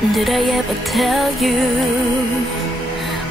Did I ever tell you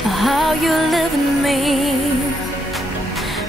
how you live in me.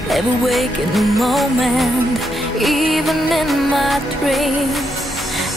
Every waking moment, even in my dreams.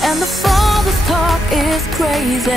And the father's talk is crazy,